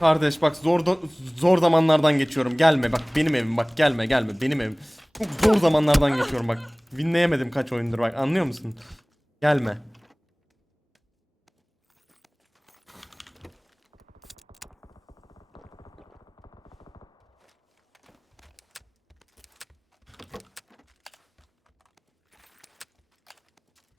Kardeş bak zor zor zamanlardan geçiyorum. Gelme bak benim evim bak gelme gelme benim evim. Çok zor zamanlardan geçiyorum bak. Winleyemedim kaç oyundur bak anlıyor musun? Gelme.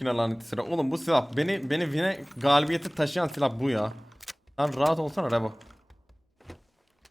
Bulduk yine lanetli silah. Oğlum bu silah beni beni vine galibiyeti taşıyan silah bu ya. Sen rahat olsana Rebo.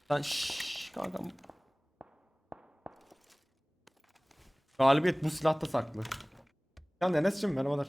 Sen şşş kankam. Galibiyet bu silahta saklı. Ya Enes'cim merhabalar.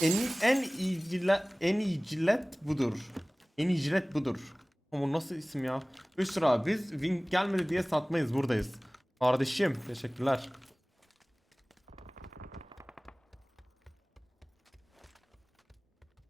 En en iyi cilet, en iyi cilet budur. En iyi cilet budur. Ama nasıl isim ya? Üsra biz win gelmedi diye satmayız buradayız. Kardeşim teşekkürler.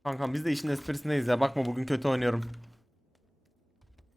Kankam biz de işin esprisindeyiz ya. Bakma bugün kötü oynuyorum.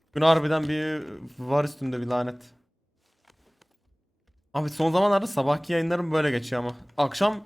Bugün harbiden bir var üstünde bir lanet. Abi son zamanlarda sabahki yayınlarım böyle geçiyor ama. Akşam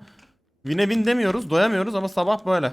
Win'e win demiyoruz, doyamıyoruz ama sabah böyle.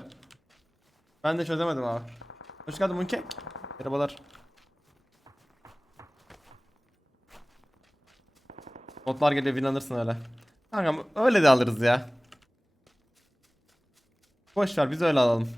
Ben de çözemedim abi. Hoş geldin Mooncake. Merhabalar. Notlar geliyor win alırsın öyle. Kankam öyle de alırız ya. Boş ver biz öyle alalım.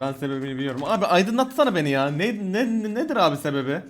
Ben sebebini biliyorum. Abi aydınlatsana beni ya. Ne ne- nedir abi sebebi?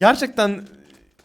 Gerçekten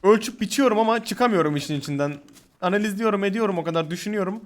ölçüp biçiyorum ama çıkamıyorum işin içinden. Analizliyorum, ediyorum o kadar düşünüyorum.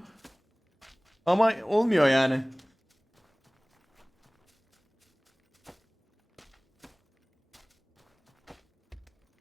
Ama olmuyor yani.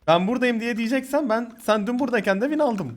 Ben buradayım diye diyeceksen ben sen dün buradayken de win aldım.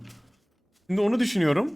Şimdi onu düşünüyorum.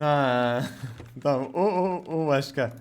Ha, tamam o o o başka.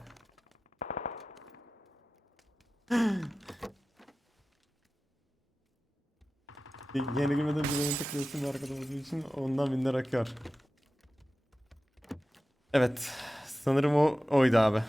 Yeni girmeden bir oyun tıklıyorsun bir arkada olduğu için ondan binler akıyor. Evet. Sanırım o oydu abi.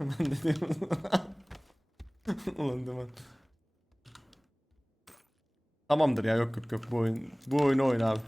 ben de diyorum. Ulan mi? Tamamdır ya yok yok yok bu oyun bu oyunu oyna abi.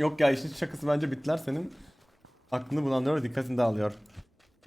Yok ya işin şakası bence bitler senin aklını bulandırıyor dikkatini de alıyor.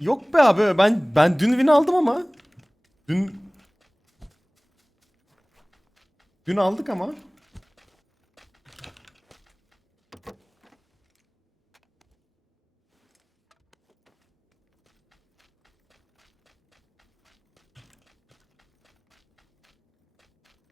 Yok be abi ben ben dün win aldım ama. Dün Dün aldık ama.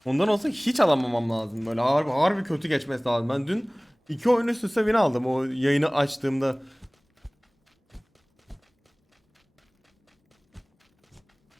Ondan olsa hiç alamamam lazım böyle harbi harbi kötü geçmesi lazım. Ben dün iki oyun üst üste win aldım o yayını açtığımda.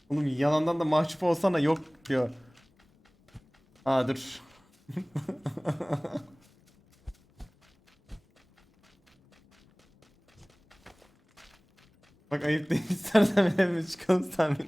Oğlum yalandan da mahcup olsana yok diyor. Aa dur. Bak ayıp değil istersen evime çıkalım sen bir.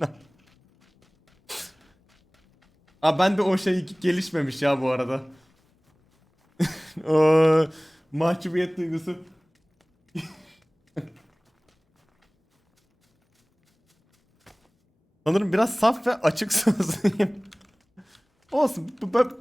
Aa ben de o şey gelişmemiş ya bu arada. mahcubiyet duygusu. Sanırım biraz saf ve açık sözlüyüm. olsun.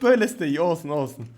Böylesi de iyi. Olsun olsun.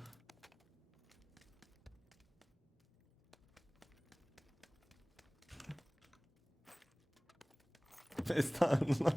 Estağfurullah.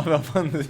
Abi aman de-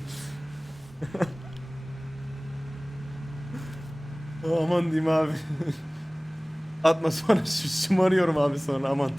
aman diyeyim abi. Atma sonra şımarıyorum abi sonra aman.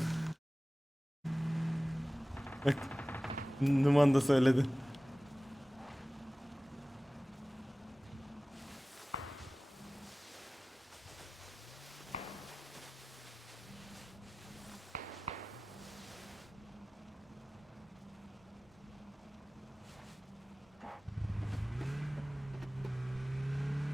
Numan da söyledi.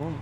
Oğlum.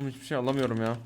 Hiçbir şey alamıyorum ya.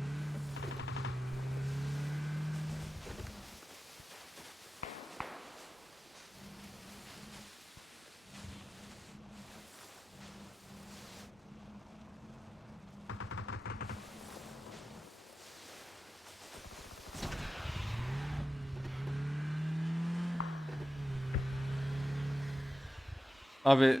Abi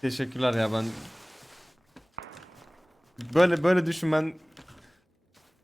teşekkürler ya ben böyle böyle düşünmen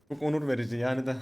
çok onur verici yani de.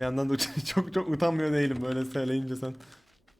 Bir yandan da çok çok utanmıyor değilim böyle söyleyince sen.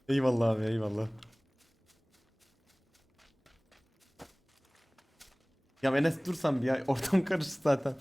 Eyvallah abi eyvallah. Ya Enes dursan bir ya ortam karıştı zaten.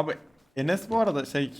Abi Enes bu arada şey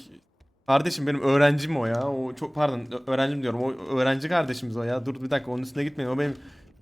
kardeşim benim öğrencim o ya. O çok pardon öğrencim diyorum. O öğrenci kardeşimiz o ya. Dur bir dakika onun üstüne gitmeyin. O benim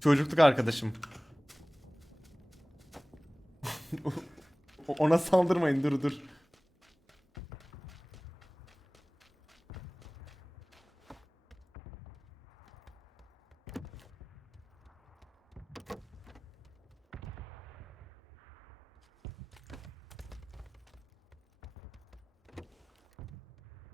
çocukluk arkadaşım. Ona saldırmayın dur dur.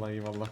Eyvallah eyvallah.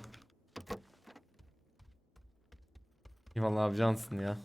Eyvallah abi cansın ya.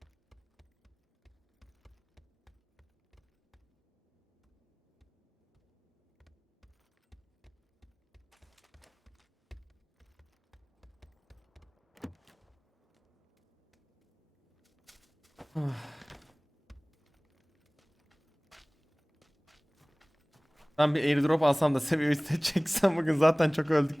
Ben bir airdrop alsam da seviye üstüne çeksem bugün zaten çok öldük.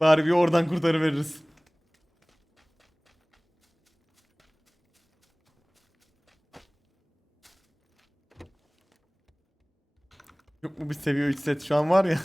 Bari bir oradan kurtarıveririz. Yok mu bir seviye 3 set şu an var ya.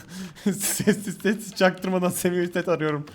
sessiz sessiz çaktırmadan seviye 3 set arıyorum.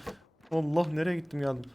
Allah nereye gittim geldim.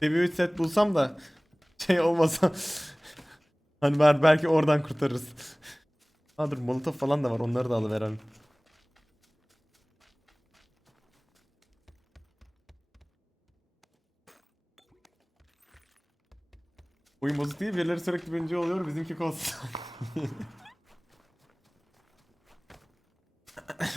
Seviye 3 set bulsam da şey olmasa hani belki oradan kurtarırız. Ha dur molotof falan da var onları da alıverelim. Oyun bozuk değil birileri sürekli birinci oluyor bizimki kos.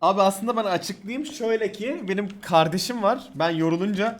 Abi aslında ben açıklayayım şöyle ki benim kardeşim var. Ben yorulunca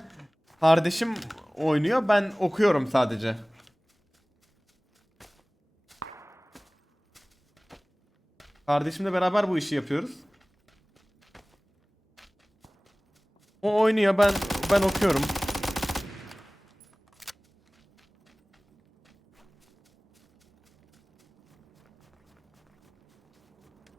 kardeşim oynuyor ben okuyorum sadece. Kardeşimle beraber bu işi yapıyoruz. O oynuyor ben ben okuyorum.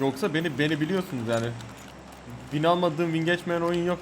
Yoksa beni beni biliyorsunuz yani. Win almadığım win geçmeyen oyun yok.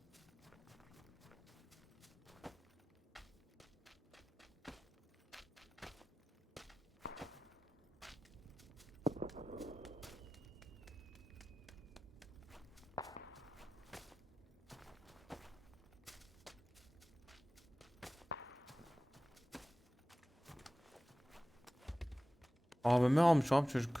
AVM almış abi çocuk.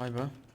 Vay be.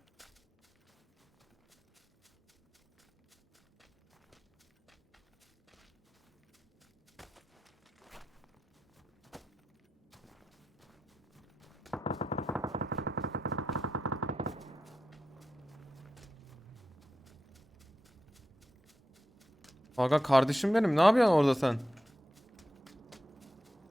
Aga kardeşim benim ne yapıyorsun orada sen?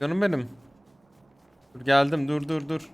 Canım benim. Dur geldim dur dur dur.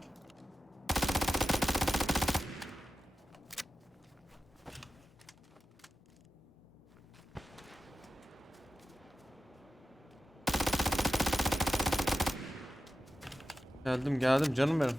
Geldim geldim canım benim.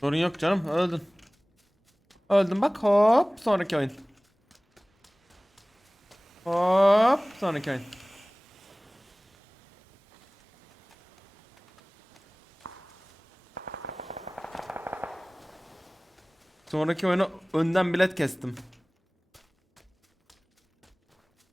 Sorun yok canım öldün. Öldüm bak hop sonraki oyun. Hop sonraki oyun. Sonraki oyunu önden bilet kestim.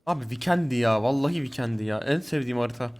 Abi Weekend'i ya. Vallahi Weekend'i ya. En sevdiğim harita.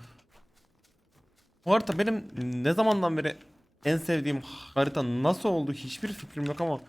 Bu harita benim ne zamandan beri en sevdiğim harita nasıl oldu hiçbir fikrim yok ama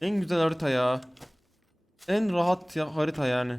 en güzel harita ya. En rahat ya harita yani.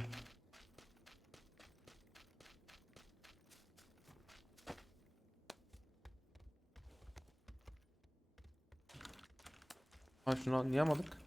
Ha şunu anlayamadık.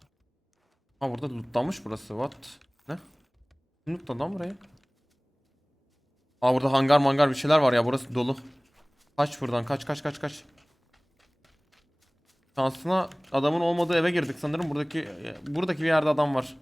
Ha burada lootlanmış burası. What? Ne? Kim lootladı burayı? Aa burada hangar mangar bir şeyler var ya burası dolu. Kaç buradan kaç kaç kaç kaç. Şansına adamın olmadığı eve girdik sanırım. Buradaki buradaki bir yerde adam var.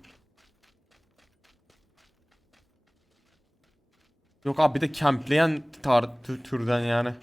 Yok abi bir de kempleyen tar tü- türden yani.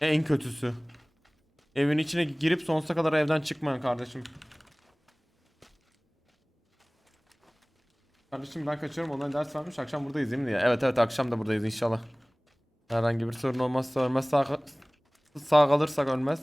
En kötüsü. Evin içine girip sonsuza kadar evden çıkmayın kardeşim. Kardeşim ben kaçıyorum ondan ders vermiş akşam buradayız değil mi diye. Evet evet akşam da buradayız inşallah. Herhangi bir sorun olmazsa ölmez sağ, sağ kalırsak ölmez.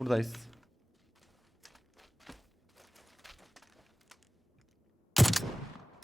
Buradayız.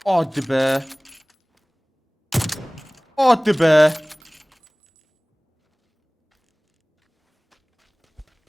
Hadi be. Hadi be.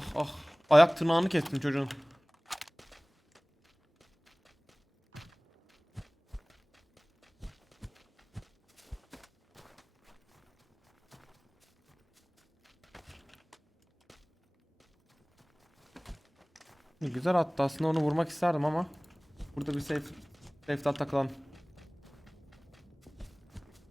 Ah ah. Ayak tırnağını kestim çocuğun. Güzel attı aslında onu vurmak isterdim ama burada bir safe safe'den takılan.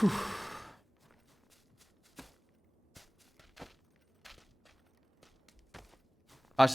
Karşıda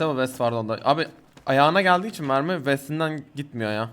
mı vest vardı onda? Abi ayağına geldiği için mermi vestinden gitmiyor ya.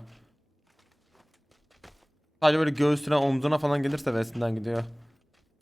Sadece böyle göğsüne omzuna falan gelirse vestinden gidiyor.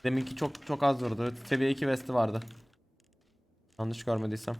Deminki çok çok az vurdu. Seviye 2 vesti vardı. Yanlış görmediysem.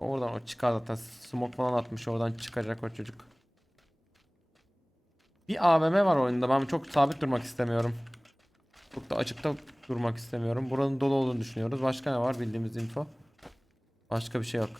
Oradan o çıkar zaten. Smoke falan atmış oradan çıkacak o çocuk. Bir AVM var oyunda. Ben çok sabit durmak istemiyorum. Çok da açıkta durmak istemiyorum. Buranın dolu olduğunu düşünüyoruz. Başka ne var bildiğimiz info? Başka bir şey yok.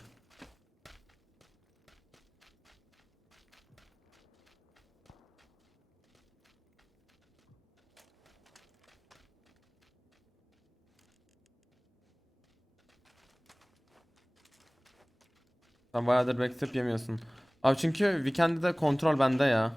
Sen bayağıdır backstep yemiyorsun. Abi çünkü weekend'de de kontrol bende ya.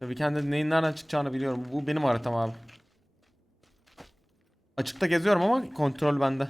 Weekend'de neyin nereden çıkacağını biliyorum. Bu benim haritam abi. Açıkta geziyorum ama kontrol bende.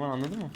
Lan anladın mı?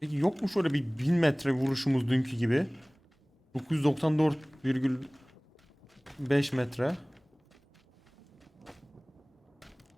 Peki yok mu şöyle bir 1000 metre vuruşumuz dünkü gibi? 994,5 metre.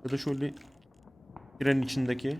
Ya da şöyle trenin içindeki.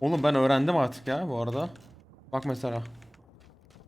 Oğlum ben öğrendim artık ya bu arada. Bak mesela.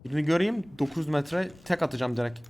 Birini göreyim 9 metre tek atacağım direkt.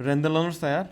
Renderlanırsa eğer.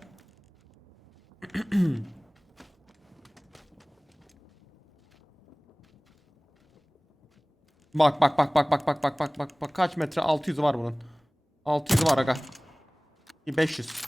Bak bak bak bak bak bak bak bak bak bak kaç metre 600 var bunun. 600 var aga. 500.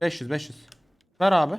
500 500. Ver abi.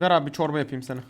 Ver abi çorba yapayım sana.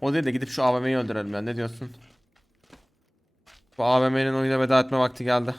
O değil de gidip şu AVM'yi öldürelim ya ne diyorsun? Bu AVM'nin oyuna veda etme vakti geldi.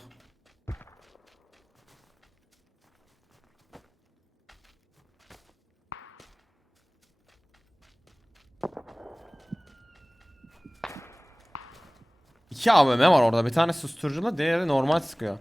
İki AVM var orada. Bir tane susturuculu, diğeri normal sıkıyor.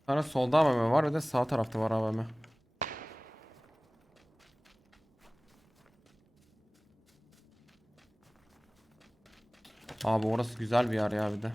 Bir tane solda AVM var bir de sağ tarafta var AVM. Abi orası güzel bir yer ya bir de.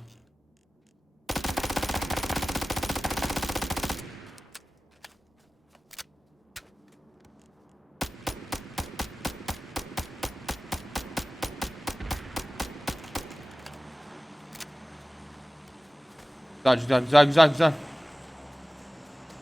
Güzel güzel güzel güzel güzel.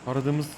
Aradığımız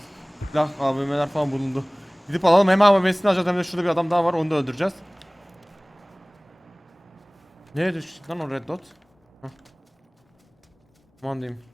silah AVM'ler falan bulundu. Gidip alalım hem AVM'sini alacağız hem de şurada bir adam daha var onu da öldüreceğiz. Nereye düştü lan o red dot? Hah. Aman diyeyim.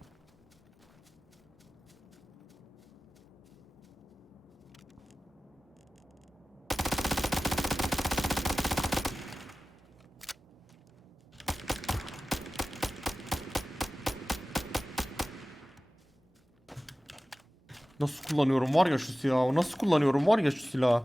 Nasıl kullanıyorum var ya şu silahı. Nasıl kullanıyorum var ya şu silahı.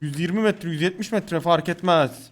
120 metre 170 metre fark etmez.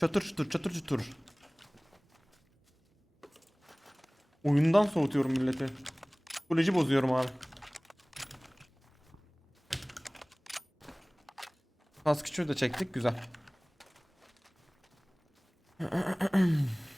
Çatır çatır çatır çatır. Oyundan soğutuyorum milleti. Psikoloji bozuyorum abi. Kask küçüğü de çektik güzel.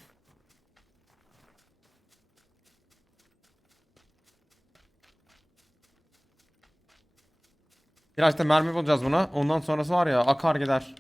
Biraz da mermi bulacağız buna. Ondan sonrası var ya akar gider.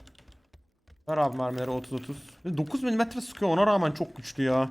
Ver abi mermileri 30-30. 9 mm sıkıyor ona rağmen çok güçlü ya.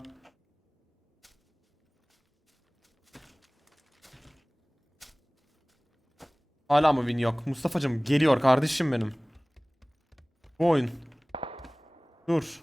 Hala mı win yok? Mustafa'cım geliyor kardeşim benim. Bu oyun. Dur.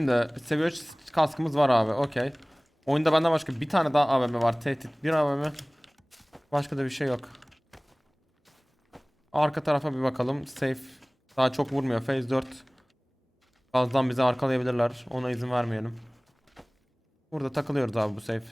Şimdi seviye 3 kaskımız var abi. Okey. Oyunda benden başka bir tane daha AVM var. Tehdit bir AVM. Başka da bir şey yok. Arka tarafa bir bakalım. Safe daha çok vurmuyor. Phase 4 gazdan bizi arkalayabilirler. Ona izin vermeyelim. Burada takılıyoruz abi bu safe.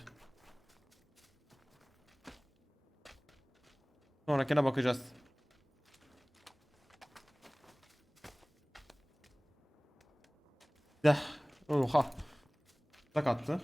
Sonrakine bakacağız. Ya. Oha. Tak attı.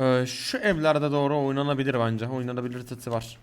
Ee, şu evlerde doğru oynanabilir bence. Oynanabiliritesi var.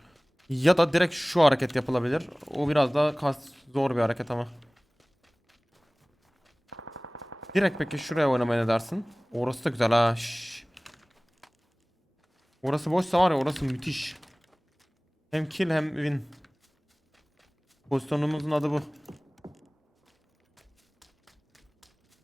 Ya da direkt şu hareket yapılabilir. O biraz daha zor bir hareket ama. Direkt peki şuraya oynamaya ne dersin? Orası da güzel ha. şşş. Orası boşsa var ya orası müthiş. Hem kill hem win. Pozisyonumuzun adı bu.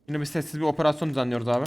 Yine bir sessiz bir operasyon düzenliyoruz abi.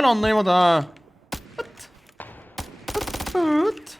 Hala anlayamadı ha. Hıt. Hıt hıt.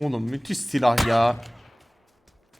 Oğlum müthiş silah ya.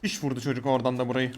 İş vurdu çocuk oradan da burayı.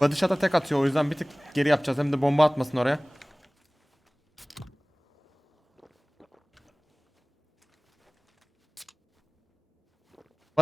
Shot'a tek atıyor o yüzden bir tık geri yapacağız hem de bomba atmasın oraya.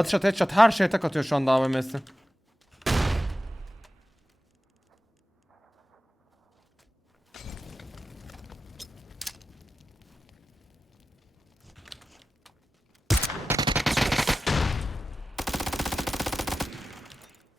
Shot, headshot her şeye tek atıyor şu anda AVM'si.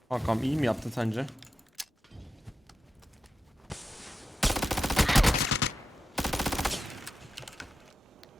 Kankam iyi mi yaptın sence?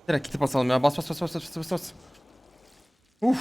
Direkt kitip basalım ya. Bas bas bas bas bas bas bas. Uf.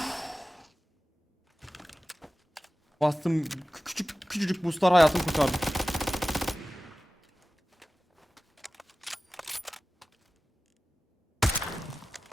Bastım kü- küçük küçücük boostlar hayatımı kurtardı.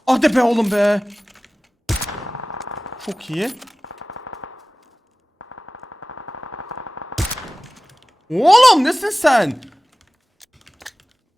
Hadi be oğlum be. Çok iyi. Oğlum nesin sen?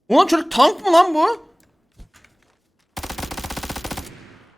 Ulan çocuk tank mı lan bu?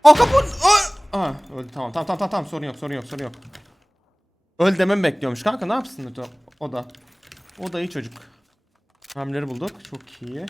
Akapun! Aa, öldü tamam tamam tamam tamam sorun yok sorun yok sorun yok. Öl dememi bekliyormuş kanka ne yapsın o, o da. O da iyi çocuk. Hamleri bulduk çok iyi.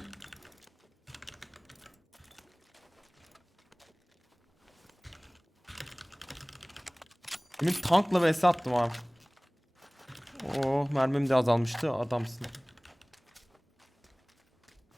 Demin tankla vs attım abi. Oh mermim de azalmıştı adamsın.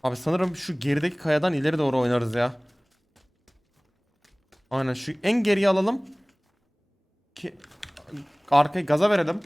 Abi sanırım şu gerideki kayadan ileri doğru oynarız ya. Aynen şu en geriye alalım. Ki arkayı gaza verelim.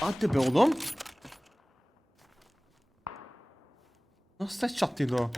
Hadi be oğlum. Nasıl ses çattıydı o?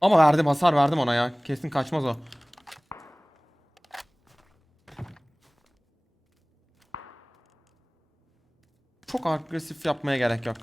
Ama verdim hasar verdim ona ya. Kesin kaçmaz o. Çok agresif yapmaya gerek yok.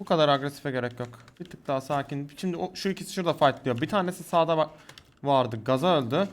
Bu kadar agresife gerek yok. Bir tık daha sakin. Şimdi o, şu ikisi şurada fightlıyor. Bir tanesi sağda va- vardı. Gaza öldü.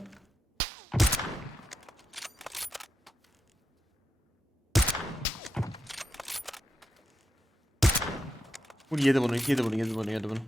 Bu yedi bunu, yedi bunu, yedi bunu, yedi bunu.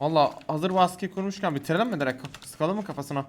Valla hazır baskıyı kurmuşken bitirelim mi direkt? Sıkalım mı kafasına?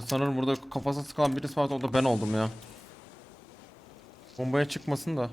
Kanka sanırım burada kafasına sıkan birisi vardı o da ben oldum ya. Bombaya çıkmasın da.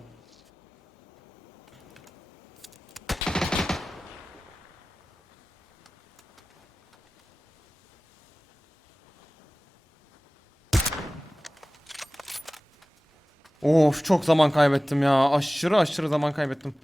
Of çok zaman kaybettim ya. Aşırı aşırı zaman kaybettim.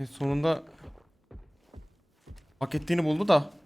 E, sonunda hak ettiğini buldu da.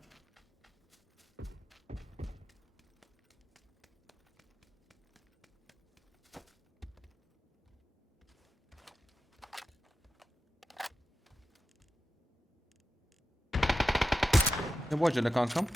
Ne bu acele kankam?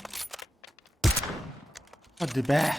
Hadi be.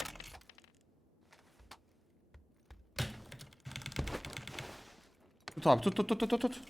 Tut abi tut tut tut tut tut.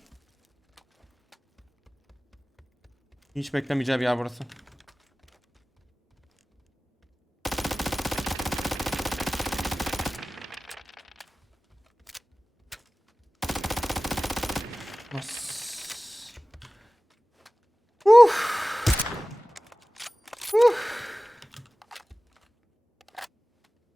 Hiç beklemeyeceği bir yer burası.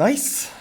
Nice.